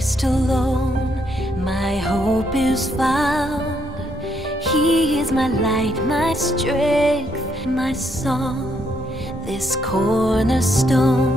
Christ alone my hope is found. He is my light, my strength, my song. This cornerstone,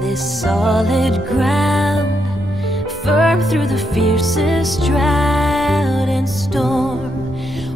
this solid ground, firm through the fiercest drought and storm.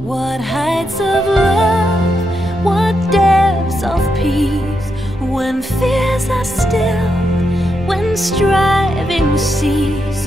What heights of love, what depths of peace, when fears are still, when striving cease.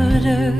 Comforter,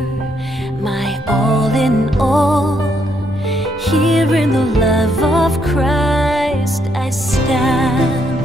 my all in all. Here in the love of Christ I stand.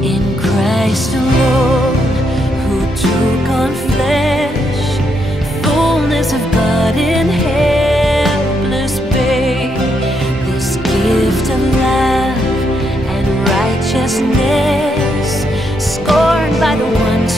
In Christ alone,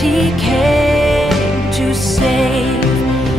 he came to save.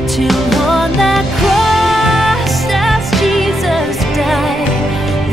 Till on that cross, as Jesus died,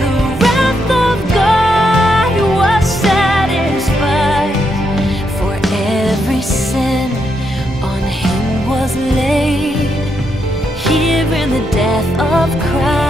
the wrath of God was satisfied. For every sin on him was laid. Here in the death of Christ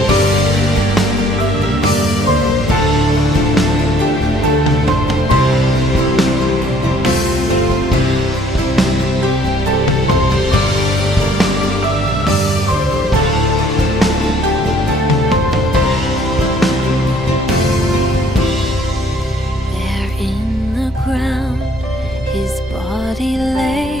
his body lay,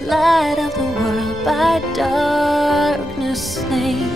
light of the world by darkness slain.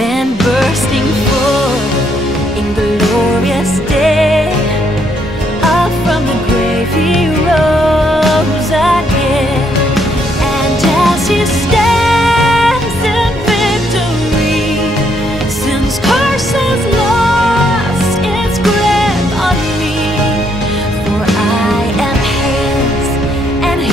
Then bursting forth in glorious day,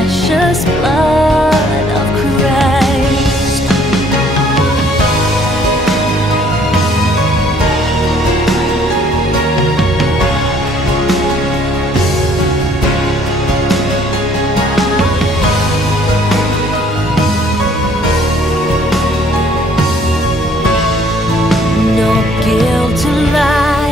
precious blood